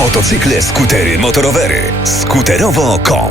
Motocykle, skutery, motorowery. Skuterowo.com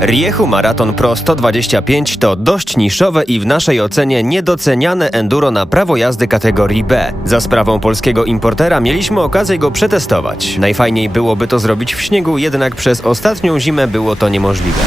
Riechu Maraton Pro 125 to dość niszowe i w naszej ocenie niedoceniane enduro na prawo jazdy kategorii B. Za sprawą polskiego importera mieliśmy okazję go przetestować. Najfajniej byłoby to zrobić w śniegu, jednak przez ostatnią zimę było to niemożliwe.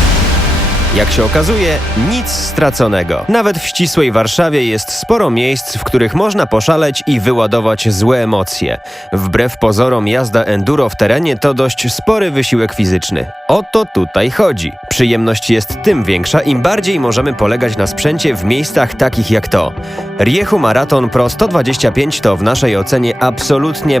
Jak się okazuje, nic straconego. Nawet w ścisłej Warszawie jest sporo miejsc, w których można poszaleć i wyładować złe emocje. Wbrew pozorom jazda enduro w terenie to dość spory wysiłek fizyczny. O to tutaj chodzi. Przyjemność jest tym większa, im bardziej możemy polegać na sprzęcie w miejscach takich jak to. Riechu Marathon Pro 125 to w naszej ocenie absolutnie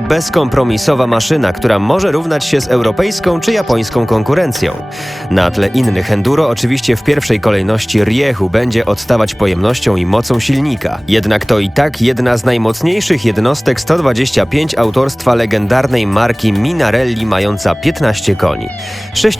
bezkompromisowa maszyna, która może równać się z europejską czy japońską konkurencją. Na tle innych enduro oczywiście w pierwszej kolejności Riechu będzie odstawać pojemnością i mocą silnika. Jednak to i tak jedna z najmocniejszych jednostek 125 autorstwa legendarnej marki Minarelli mająca 15 koni.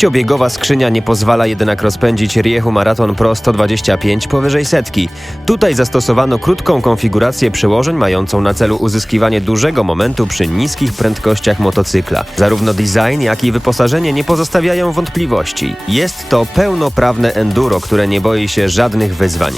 Sześciobiegowa skrzynia nie pozwala jednak rozpędzić Riechu Marathon Pro 125 powyżej setki. Tutaj zastosowano krótką konfigurację przełożeń mającą na celu uzyskiwanie dużego momentu przy niskich prędkościach motocykla. Zarówno design, jak i wyposażenie nie pozostawiają wątpliwości. Jest to pełnoprawne enduro, które nie boi się żadnych wyzwań.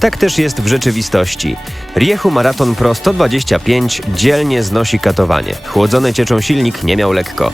Tak też jest w rzeczywistości. Riechu Marathon Pro 125 dzielnie znosi katowanie. Chłodzony cieczą silnik nie miał lekko.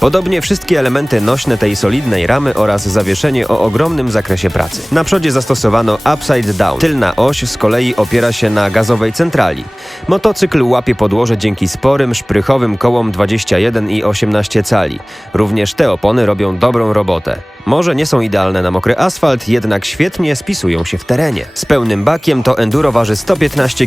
Podobnie wszystkie elementy nośne tej solidnej ramy oraz zawieszenie o ogromnym zakresie pracy. Na przodzie zastosowano upside down. Tylna oś z kolei opiera się na gazowej centrali. Motocykl łapie podłoże dzięki sporym, szprychowym kołom 21 i 18 cali. Również te opony robią dobrą robotę. Może nie są idealne na mokry asfalt, jednak świetnie spisują się w terenie. Z pełnym bakiem to enduro waży 115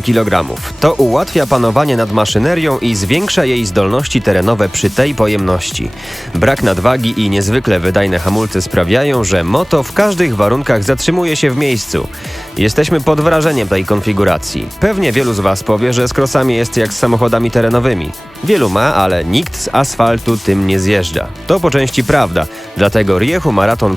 kg. To ułatwia panowanie nad maszynerią i zwiększa jej zdolności terenowe przy tej pojemności. Brak nadwagi i niezwykle wydajne hamulce sprawiają, że moto w każdych warunkach zatrzymuje się w miejscu. Jesteśmy pod wrażeniem tej konfiguracji. Pewnie wielu z Was powie, że z krosami jest jak z samochodami terenowymi. Wielu ma, ale nikt z asfaltu tym nie zjeżdża. To po części prawda, dlatego Riechu Marathon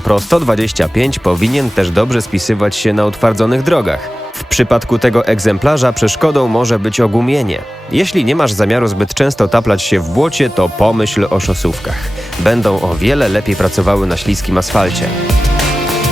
Pro 125 powinien też dobrze spisywać się na utwardzonych drogach. W przypadku tego egzemplarza przeszkodą może być ogumienie. Jeśli nie masz zamiaru zbyt często taplać się w błocie, to pomyśl o szosówkach. Będą o wiele lepiej pracowały na śliskim asfalcie.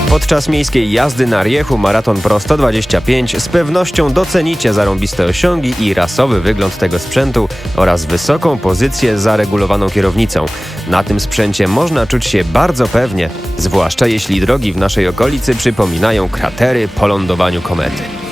Podczas miejskiej jazdy na Riechu Maraton Pro 125 z pewnością docenicie zarąbiste osiągi i rasowy wygląd tego sprzętu oraz wysoką pozycję zaregulowaną kierownicą. Na tym sprzęcie można czuć się bardzo pewnie, zwłaszcza jeśli drogi w naszej okolicy przypominają kratery po lądowaniu komety.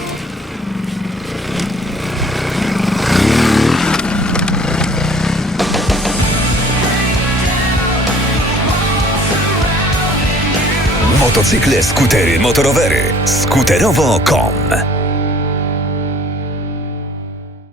Motocykle, skutery, motorowery. Skuterowo.com